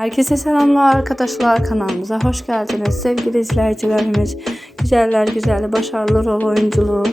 Herkese selamlar arkadaşlar kanalımıza hoş geldiniz sevgili izleyicilerimiz. Güzeller güzeli, başarılı rol oyunculuğu,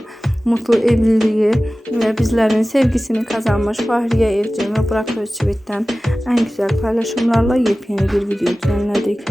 mutlu evliliği ve bizlerin sevgisini kazanmış Fahriye Evcim ve Burak Özçivit'ten en güzel paylaşımlarla yepyeni bir video düzenledik.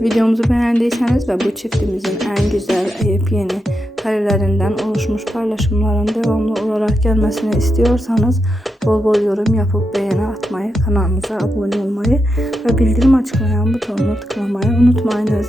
Videomuzu beğendiyseniz ve bu çiftimizin en güzel yepyeni karelerinden oluşmuş paylaşımların devamlı olarak gelmesini istiyorsanız bol bol yorum yapıp beğeni atmayı, kanalımıza abone olmayı ve bildirim açıklayan butonuna tıklamayı unutmayınız.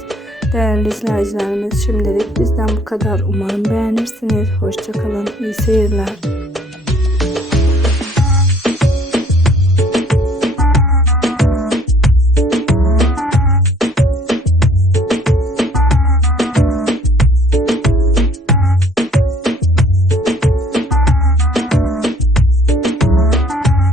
Değerli izleyicilerimiz şimdilik bizden bu kadar. Umarım beğenirsiniz. Hoşçakalın. İyi seyirler.